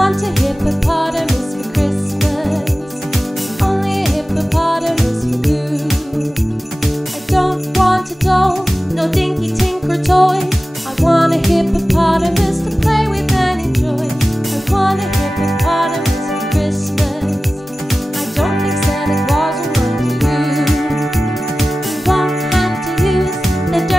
want a hippopotamus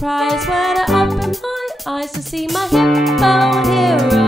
what surprise when I open my eyes to see my hippo hero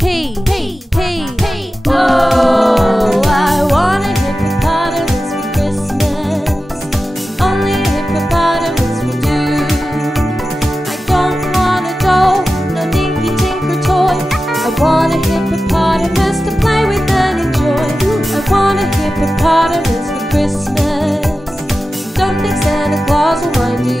think Santa Claus will mind you.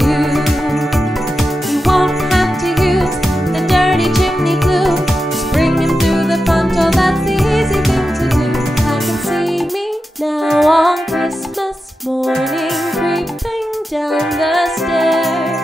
You won't have to use the dirty chimney glue. Just bring him through the front door, that's the easy thing to do. I can see me now on Christmas morning, creeping down the stairs.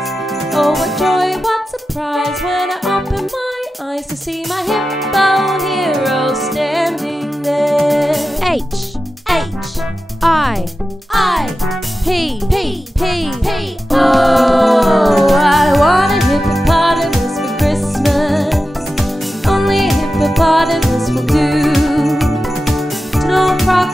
Oh, what joy, what surprise when I open my eyes to see my hippo hero standing there. H H I I P P P P. Oh, I want a hippopotamus for Christmas. Only a hippopotamus will do.